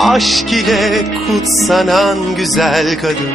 aşk ile kutsanan güzel kadın.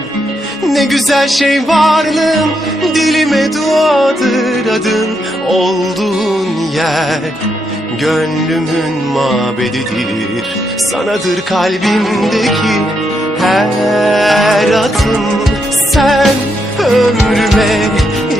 Ne güzel şey varlığın dilime duadır adın. Olduğun yer gönlümün mabedidir. Sanadır kalbimdeki her adım Sen ömrüme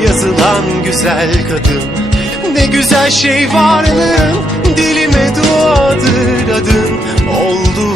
yazılan güzel kadın. Ne güzel şey varlığın dilime duadır adın. Olduğun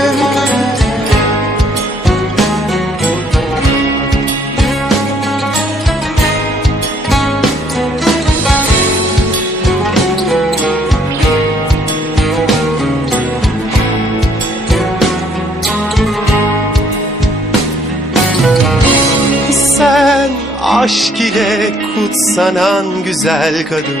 aşk ile kutsanan güzel kadın.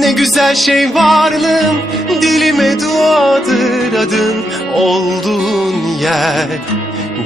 Ne güzel şey varlığın dilime duadır adın. Olduğun yer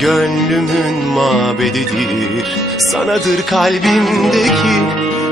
gönlümün mabedidir. Sanadır kalbimdeki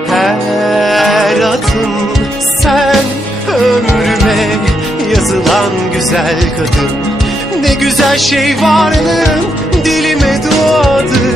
her adım Sen ömrüme yazılan güzel kadın. Ne güzel şey varlığın dilime duadır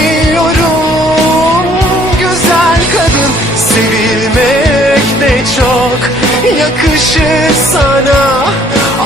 yakışır sana.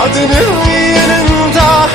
Adının yanında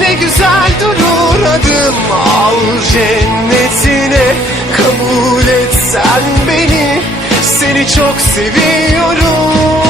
ne güzel durur adım. Al cennetine kabul et sen beni. Seni çok seviyorum